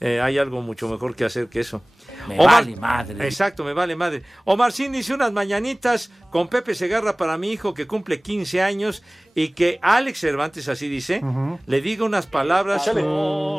Eh, hay algo mucho mejor que hacer que eso. Me vale madre. Exacto, me vale madre. Omarcín dice unas mañanitas con Pepe Segarra para mi hijo que cumple 15 años y que Alex Cervantes, así dice, le diga unas palabras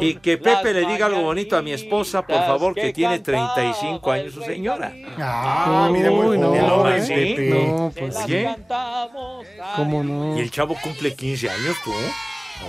y que Pepe le diga algo bonito a mi esposa, por favor, que tiene 35 años su señora. Ah, muy no, joven, Omar, Pepe. ¿sí? No, pues Oye, ¿Cómo no? y el chavo cumple 15 años, tú.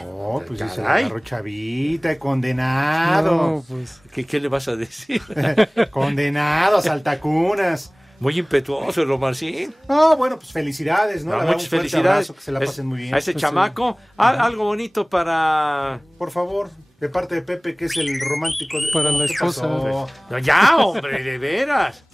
Oh, pues Caray. agarró chavita, condenado. No, pues. ¿Qué, qué le vas a decir? condenado, saltacunas. Muy impetuoso el Omarcín. No, bueno, pues felicidades, ¿no? Muchas felicidades. abrazo, que se la Es- pasen muy bien. A ese Pues, chamaco. Al- algo bonito para. Por favor, de parte de Pepe, que es el romántico. De... Para la ¿Qué esposa. No, ya, hombre, de veras.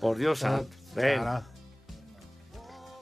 Por Dios Ah, santo. Ven.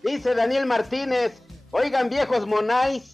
Dice Daniel Martínez, oigan viejos monáis,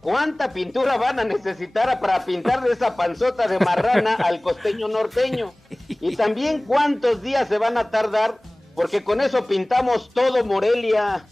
¿cuánta pintura van a necesitar para pintar de esa panzota de marrana al costeño norteño? Y también cuántos días se van a tardar, porque con eso pintamos todo Morelia.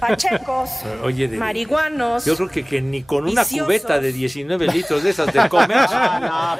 Pachecos, Oye, de- marihuanos. Yo creo que, que ni con una Viciosos. cubeta de 19 litros de esas de comercio. Ah,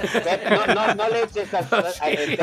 no, no, no, no le eches a, a, a- este,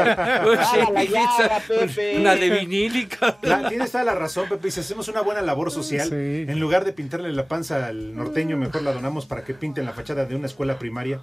Pues sí, a la llaga, pizza, Pepe. Una de vinílica. Tienes toda la razón, Pepe. Y si hacemos una buena labor social, en lugar de pintarle la panza al norteño, mejor la donamos para que pinten la fachada de una escuela primaria.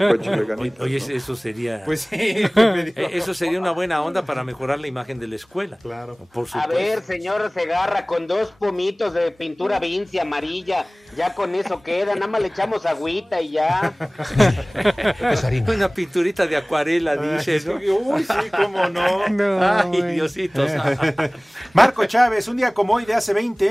Oye, oye, eso sería. Pues sí, Pepe, digo. Eh, Eso sería una buena onda para mejorar la imagen de la escuela. Claro. Por A ver, señor Segarra, con dos pomitos de pintura vinci amarilla, ya con eso queda, nada más le echamos agüita y ya. Una pinturita de acuarela, dice, ¿no? Uy, sí, cómo no. Ay, Diosito. santo. Marco Chávez, un día como hoy de hace 20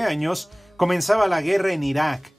años, comenzaba la guerra en Irak.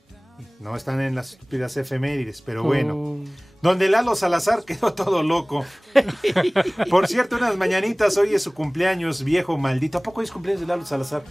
No están en las estúpidas efemérides, pero bueno. Donde Lalo Salazar quedó todo loco. Por cierto, unas mañanitas, hoy es su cumpleaños, viejo maldito. ¿A poco es cumpleaños de Lalo Salazar?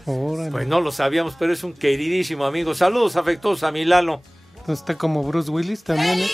Pues no lo sabíamos, pero es un queridísimo amigo. Saludos afectuosos a mi Lalo. Está como Bruce Willis también. ¿eh?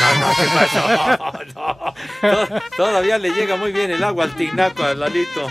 No, no, ¿qué pasó? No. To- Todavía le llega muy bien el agua al tinaco, a Lalito.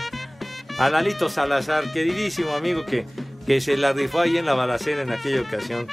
A Lalito Salazar, queridísimo amigo que, que se la rifó ahí en la balacera en aquella ocasión.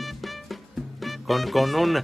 Con, con un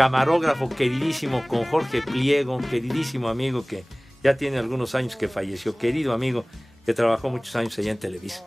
camarógrafo queridísimo, con Jorge Pliego, un queridísimo amigo que ya tiene algunos años que falleció. Querido amigo que trabajó muchos años allá en Televisa.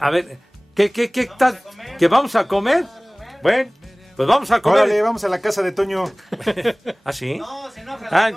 A ver, ¿qué, qué, qué tal? ¿Que vamos a comer? Bueno, pues vamos a comer. Órale, vamos a la casa de Toño. ¿Ah, sí? Ah,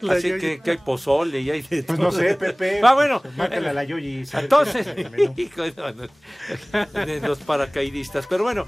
La así Yoyi. que, que hay pozole y hay de Pues no sé, Pepe. Ah, bueno. Márcale a la Yoyi. Entonces, hijo, no, no, de los paracaidistas. Pero bueno,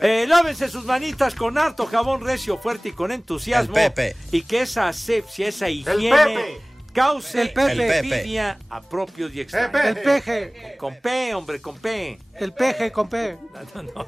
eh, lávense sus manitas con harto jabón recio, fuerte y con entusiasmo. El Pepe. Y que esa asepsia, esa higiene Pepe. cause El Pepe. El Pepe. envidia a propios y extraños. El peje. Con P, hombre, con P. El peje con P. No, no, no.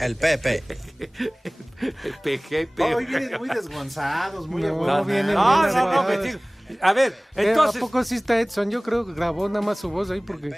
El Pepe. El PGP. Hoy vienen muy desgonzados, muy No, vienen No, no, no. A ver, Eh, entonces. ¿A poco sí está Edson? Yo creo que grabó nada más su voz ahí porque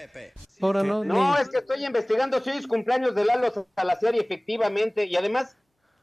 ahora no. No, ni- es que estoy investigando si hoy es cumpleaños de Lalo Salazar y efectivamente, y además,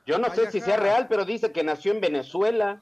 yo no sé si sea real, pero dice que nació en Venezuela.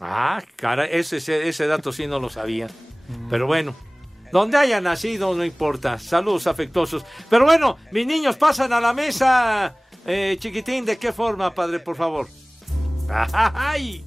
Ah, cara, ese, ese, ese dato sí no lo sabía. Pero bueno, donde haya nacido no importa. Saludos afectuosos. Pero bueno, mis niños pasan a la mesa. Eh, chiquitín, ¿de qué forma, padre, por favor? ¡Ay!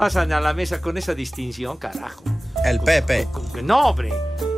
Pasan a la mesa con esa distinción, carajo. El Pepe. No, hombre,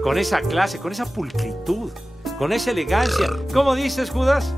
con esa clase, con esa pulcritud, con esa elegancia. ¿Cómo dices, Judas?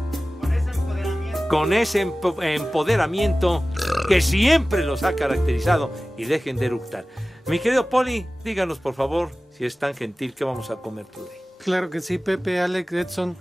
Con ese empo- empoderamiento que siempre los ha caracterizado y dejen de eructar. Mi querido Poli, díganos por favor, si es tan gentil, ¿qué vamos a comer today? Claro que sí, Pepe, Alex, Edson.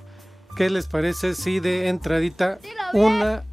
¿Qué les parece si de entradita una,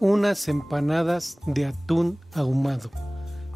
unas empanadas de atún ahumado?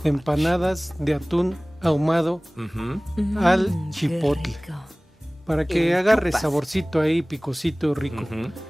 Empanadas de atún ahumado Ujú, al chipotle. Para que En agarre chupas. saborcito ahí, picosito rico.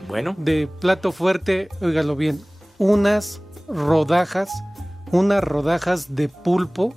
Bueno, De plato fuerte, óigalo bien, unas rodajas, unas rodajas de pulpo,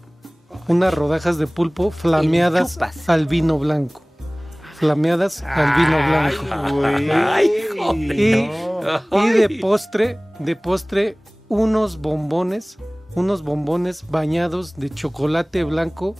unas rodajas de pulpo flameadas al vino blanco. Flameadas al vino blanco. Ay, joder, Y, no. y de postre, de postre, unos bombones, unos bombones bañados de chocolate blanco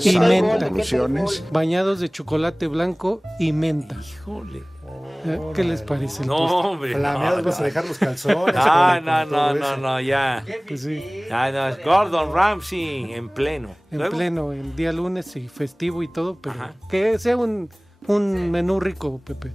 y ¿Qué menta. Bañados de chocolate blanco y menta. Híjole. ¿Eh? ¿Qué les parece? el No, hombre. Flameados, no, vas a no. dejar los calzones. Ah, no, no, no, eso. no, ya. Pues sí, Ah, no, es Gordon Ramsay en pleno. en Luego, pleno, en día lunes y festivo y todo, pero Ajá. que sea un, un menú rico, Pepe.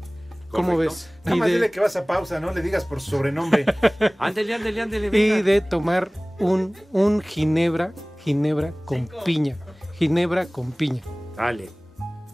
¿Cómo Correcto. ves? Nada Y más dile de, que vas a pausa, no le digas por su sobrenombre. Ándele, ándele, ándele. y venga. de tomar un, un ginebra, ginebra con piña. Ginebra con piña. Dale.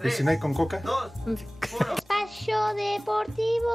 ¿Y si no hay con coca? Espacio Deportivo.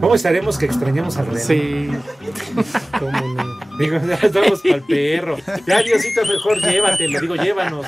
¿Cómo estaremos que extrañamos al René? Sí. ¿Cómo no? Digo, ya estamos para el perro. Ya, Diosito, mejor llévatelo. Digo, llévanos.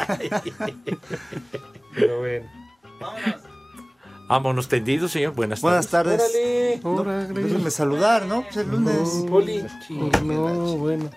Pero bueno. Vámonos tendidos, señor. Buenas Buenas tardes. tardes. No, déjenme saludar, ¿no? Pues el lunes. Poli. No, bueno.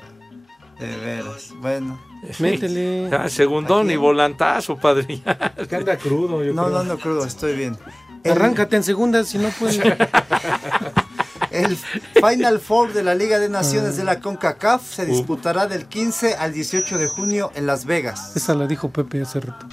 De veras. Bueno. Métele. Ah, segundón y volantazo, padre. Que anda crudo, yo No, creo. no ando crudo, estoy bien. Arráncate en segunda si no puedes. El Final Four de la Liga de Naciones de la CONCACAF se disputará del 15 al 18 de junio en Las Vegas. Esa la dijo Pepe hace rato.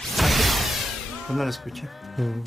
Pues no la escuché.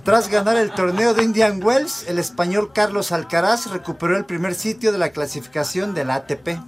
Tras ganar el torneo de Indian Wells, el español Carlos Alcaraz recuperó el primer sitio de la clasificación de la ATP.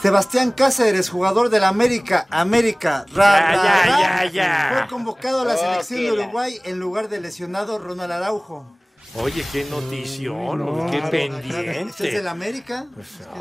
Sebastián Cáceres, jugador del América, América, ra, Ya, ra, ya, ra, ya, ya. fue convocado a la selección de Uruguay en lugar del lesionado Ronald Araujo. Oye, qué notición, qué ¿Este es pendiente. del América?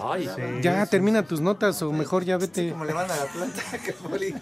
Ay, Ya termina tus notas o mejor ya vete. Como le van a la planta. Muy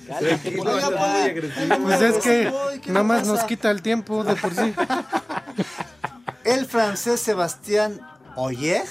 agresivo. Pues es que Voy, ¿qué nada más nos quita el tiempo de por sí. El francés Sebastián Oyer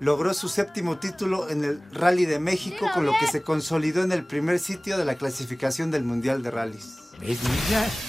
logró su séptimo título en el Rally de México, con lo que se consolidó en el primer sitio de la clasificación del Mundial de Rallys.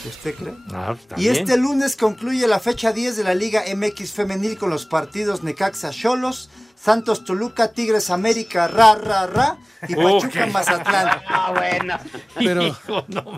¿Usted cree? Ah, está Y este lunes concluye la fecha 10 de la Liga MX Femenil con los partidos Necaxa Cholos, Santos Toluca, Tigres América, Ra Ra Ra y Pachuca Mazatlán. Ah, bueno. Pero, Hijo, no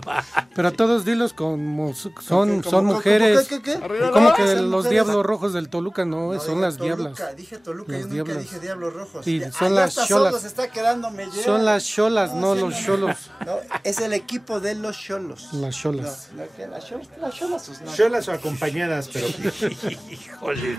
pero a todos dilos como son, ¿Cómo, son cómo, mujeres. cómo, qué, qué, qué? Como que los mujeres. diablos rojos del Toluca no, No, son las Toluca, diablas. Dije Toluca, Las yo nunca diablas. dije Diablos Rojos. Sí, son las cholas. solo se está quedando mellera. Son las cholas, no los cholos. No, es el equipo de los cholos. Las cholas. No, no, las cholas, las cholas, pues, no. Cholas o acompañadas, pero. Híjole.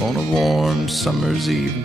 On a warm summer's evening,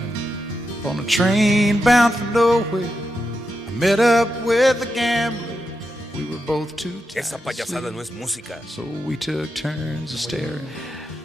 on a train bound for nowhere, I met up with a gambler. We were both too tired Esa payasada no es música. so we took turns of staring.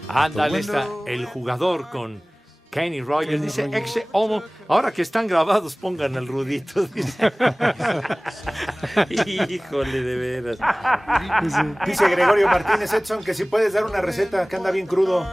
Ándale, está el jugador con Kenny Rogers. Dice, ex homo. Ahora que están grabados, pongan el rudito. Dice. Híjole, de veras. Dice Gregorio Martínez Edson que si puedes dar una receta que anda bien crudo.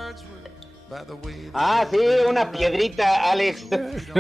Ah, sí, una piedrita, Alex.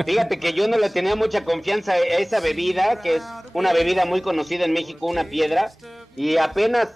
Fíjate que yo no le tenía mucha confianza a esa bebida, que es una bebida muy conocida en México, una piedra. Y apenas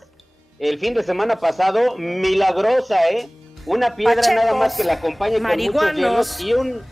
el fin de semana pasado, milagrosa, ¿eh? Una piedra Pachecos, nada más que la acompañe con muchos marihuanos, hielos y un,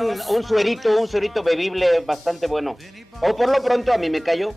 un, un suerito, un suerito bebible bastante bueno. O por lo pronto a mí me cayó.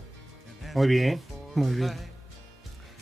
Muy bien. Muy bien.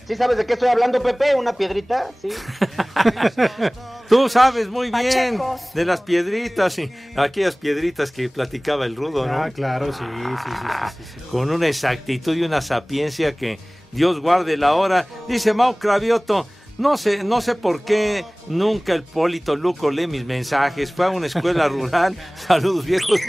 ¿Sí sabes de qué estoy hablando, Pepe? ¿Una piedrita? Sí. Tú sabes muy bien Pachecos. de las piedritas y aquellas piedritas que platicaba el rudo, ¿no? Ah, claro, sí, sí, sí, sí, sí, sí. Con una exactitud y una sapiencia que Dios guarde la hora. Dice Mau Cravioto, no sé, no sé por qué nunca el Polito Luco lee mis mensajes. Fue a una escuela rural. Saludos, viejos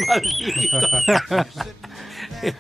malditos.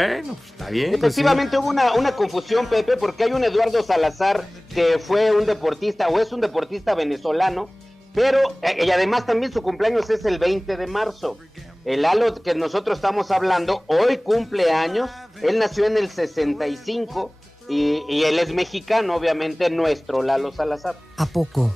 bueno, pues, está bien. Efectivamente hubo una, una confusión, Pepe, porque hay un Eduardo Salazar que fue un deportista o es un deportista venezolano, pero eh, y además también su cumpleaños es el 20 de marzo. El Lalo que nosotros estamos hablando hoy cumple años, él nació en el 65 y, y él es mexicano, obviamente nuestro Lalo Salazar. ¿A poco?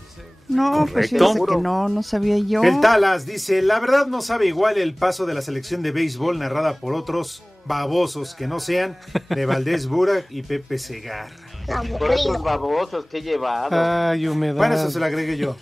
No, pues Correcto. fíjate que no, no sabía yo. El Talas dice, la verdad no sabe igual el paso de la selección de béisbol narrada por otros babosos que no sean de Valdés Burak y Pepe Segar. Por esos babosos que he llevado. Ay, humedad. Bueno, eso se lo agregué yo.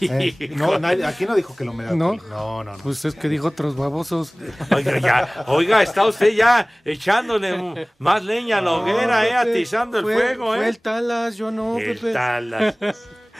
Eh, no, nadie- aquí no dijo que la humedad. ¿No? No, no, no. Pues es que dijo otros babosos. Oiga, ya, oiga, está usted ya echándole más leña a la hoguera, eh, Pepe, atizando el fue- fuego, fue eh. el Talas, yo no, El Pepe. Talas.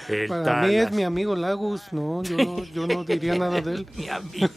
El Para mí es mi amigo Lagos, no, yo no, yo no diría nada de él. Mi amigo.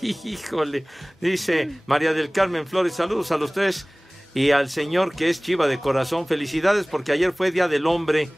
Híjole. Dice María del Carmen Flores, saludos a los tres y al señor que es chiva de corazón. Felicidades porque ayer fue Día del Hombre.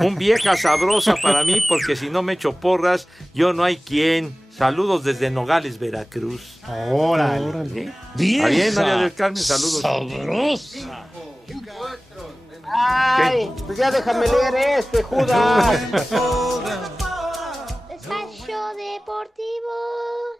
Un vieja sabrosa para mí porque si no me echo porras, yo no hay quien. Saludos desde Nogales, Veracruz. Órale. ¿Eh? Está bien, María del Carmen, saludos. Sabrosa. Ay, pues ya déjame leer este, Judas. Espacio Deportivo.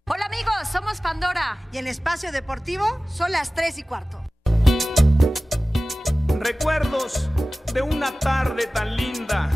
Hola amigos, somos Pandora. Y en Espacio Deportivo son las 3 y cuarto. Recuerdos de una tarde tan linda.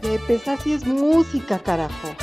Pepe, así es música, carajo.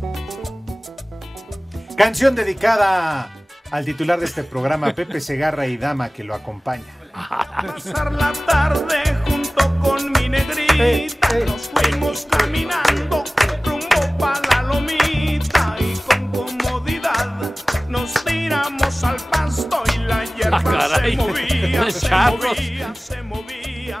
Canción dedicada al titular de este programa, Pepe Segarra y Dama, que lo acompaña. Pasar la tarde junto con mi negrita. Nos fuimos caminando rumbo pa' la lomita y con comodidad nos tiramos al pasto y la hierba Ah, caray. se movía, se movía, se movía.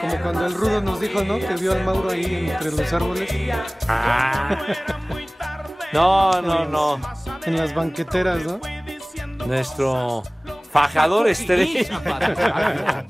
Como cuando el Rudo nos dijo, ¿no? Que vio al Mauro ahí entre los árboles. Ah. No, no, no. En las banqueteras, ¿no? Nuestro fajador estrella.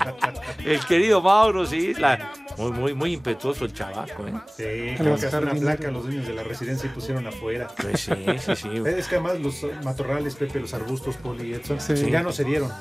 el querido Mauro, sí. la- muy, muy, muy impetuoso el chavaco, ¿eh? Sí, creo que una placa los dueños de la residencia y pusieron afuera. Pues sí, sí, sí. Es que además los matorrales, Pepe, los arbustos, Poli y Edson, Sí. ya no se dieron.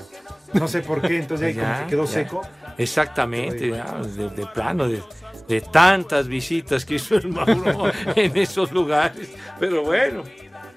No sé por qué, entonces ahí como Ya, que quedó ya. seco. Exactamente, ya, de, de plano, de, de tantas visitas que hizo el Mauro en esos lugares. Pero bueno,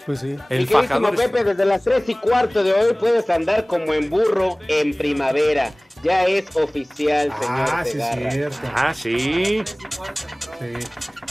Pues sí. el fajador. Pepe, desde las 3 y cuarto de hoy puedes andar como en burro en primavera. Ya es oficial, señor Ah, sí, es cierto. Ah, sí.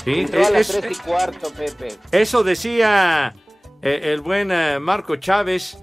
Sí, Entró a las es- 3 y cuarto, Pepe. Eso decía eh, el buen eh, Marco Chávez.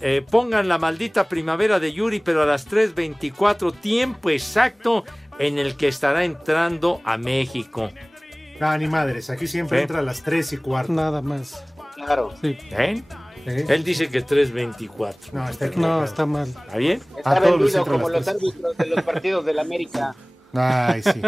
eh, pongan la maldita primavera de Yuri, pero a las 3.24, tiempo exacto en el que estará entrando a México. Ah, ni madres, aquí siempre entra a las 3 y cuarto. Nada más. Claro. Sí. ¿Eh? Él dice que 3.24. No, está No, está mal. ¿Está bien? Está A todos les vendido como los árbitros de los partidos del América. Ay, sí.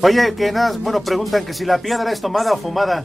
Oye, que nada, bueno, preguntan que si la piedra es tomada o fumada.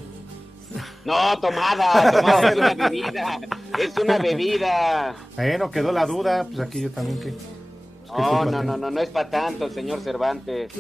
No, tomada, tomada es una bebida. Es una bebida. Bueno, quedó la duda, pues aquí yo también que. No, no, no, no, no es para tanto, señor Cervantes.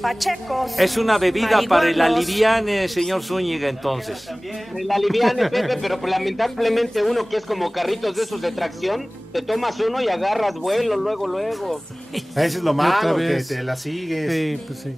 Pachecos. Es una bebida para el aliviane, señor Zúñiga, entonces. El aliviane, Pepe, pero pues, lamentablemente uno que es como carritos de esos de tracción, te tomas uno y agarras vuelo luego, luego. Eso es lo malo, que te la sigues. Sí, pues sí.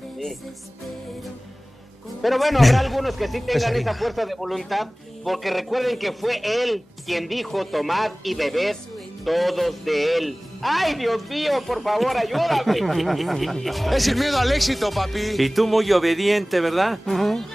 Pero bueno, habrá algunos que sí tengan esa fuerza de voluntad, porque recuerden que fue él quien dijo tomad y bebed todos de él. ¡Ay, Dios mío, por favor, ayúdame! Es el miedo al éxito, papi. Y tú muy obediente, ¿verdad?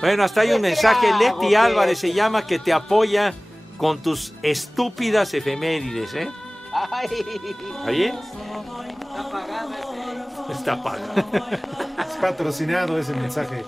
Bueno, hasta hay un ¿Qué mensaje, Leti? Álvarez se llama, que te apoya con tus estúpidas efemérides, ¿eh? ¡Ay! ¿Está bien? Está apagado. Es patrocinado ese mensaje.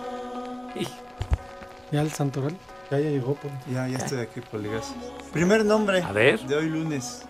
¿Ya el Santoral? Ya, ya llegó, pues. Ya, ya estoy aquí, Poligas. Primer nombre A ver. de hoy lunes.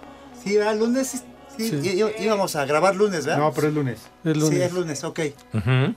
Sí, ¿verdad? Lunes. Sí, íbamos a grabar lunes, ¿verdad? No, pero es lunes. Es lunes. Sí, es lunes, ok. Ujú.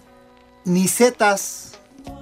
Nicetas.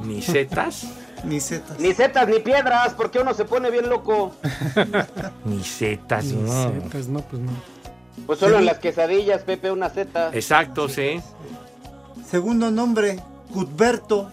¿Ni setas? Nicetas. Ni setas ni piedras, porque uno se pone bien loco. Ni setas. Ni no. setas, no, pues no. Pues solo en las quesadillas, Pepe, una seta. Exacto, sí. Segundo nombre, Cuthberto.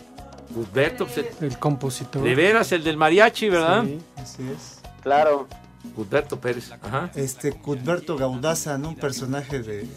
Gilberto, pues, El compositor. de veras, el del mariachi, ¿verdad? Sí. Así es. Claro. Gilberto Pérez. Ajá. Este, Cuthberto Gaudaza, ¿no? Un personaje de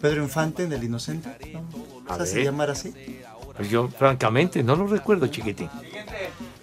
Pedro Infante, del Inocente. ¿no? A ¿Se llamar así? Pues yo, francamente, no lo recuerdo, chiquitín.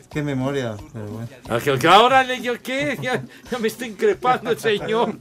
Qué memoria, pero bueno. Ah, que- que Ahora, ¿yo qué? Ya, ya me está increpando el señor.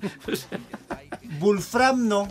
Bulframno.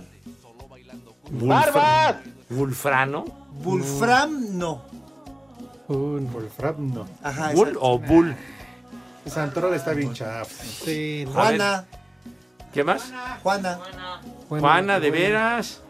¡Barbas! ¿Wulfrano? Bulframno. Un- Wolfram, Ajá, ¿Bull o Bull? Santoral está bien chaf. Sí, no. Juana. ¿Qué más? Juana. Bueno, Juana, ¿de veras?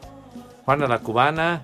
Juana la cubana.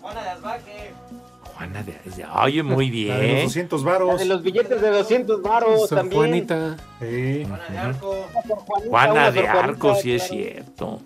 Juana de de- Oye, muy La de los bien. 200 La varos. de los billetes de 200 varos también. Juanita. Sí. Juana de Sor Juanita, Arco, sí es cierto.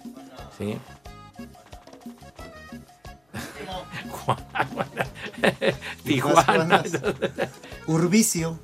Sí. Juana. Tijuana. Más Urbicio.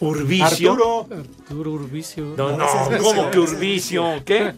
Urbicio. Arturo. Arturo Urbicio. No, no, es ¿cómo que es Urbicio? ¿Qué?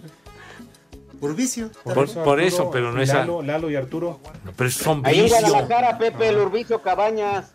Urbicio. Por, por eso, Arturo pero no es. Lalo, Lalo y Arturo. no, pero son Ahí en. Guadalajara, Pepe, el Urbicio Cabañas.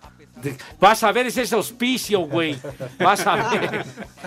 Vas a ver ese auspicio, güey. Vas a ver.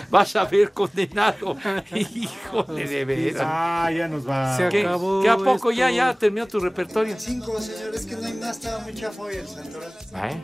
Vas a ver, condenado. Híjole, de veras. Ah, ya nos va. Se ¿Qué, acabó qué a poco esto. ya, ya terminó tu repertorio? Cinco, señores, que no hay más, estaba muy chafo hoy el Santoral. ¿Eh?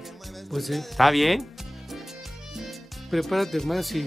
Pues sí. ¿Está bien? Prepárate más y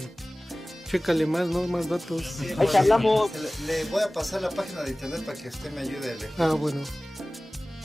chécale más, ¿no? Más datos. Ahí te hablamos. Le, le voy a pasar la página de internet para que usted me ayude. Ah, bueno.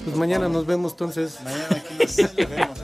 Pues mañana nos vemos entonces. Mañana aquí nos vemos.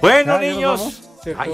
Bueno, niños. Se Ah,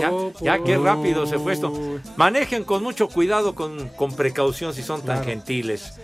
ya, qué por- rápido se fue esto. Manejen con mucho cuidado, con, con precaución si son tan Claro. gentiles.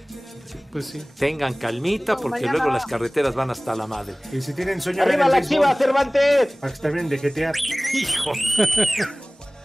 Pues sí. Tengan calmita porque mañana. luego las carreteras van hasta la madre. Y si tienen sueño ¡Arriba la chiva, Cervantes! para que terminen de jetear. Hijo.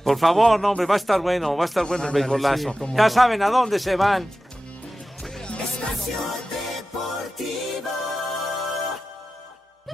Por favor, no, hombre, va a estar bueno, va a estar bueno el beisbolazo. sí, ya no. saben a dónde se van. Espacio Deportivo.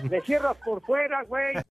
Le cierras por fuera, güey.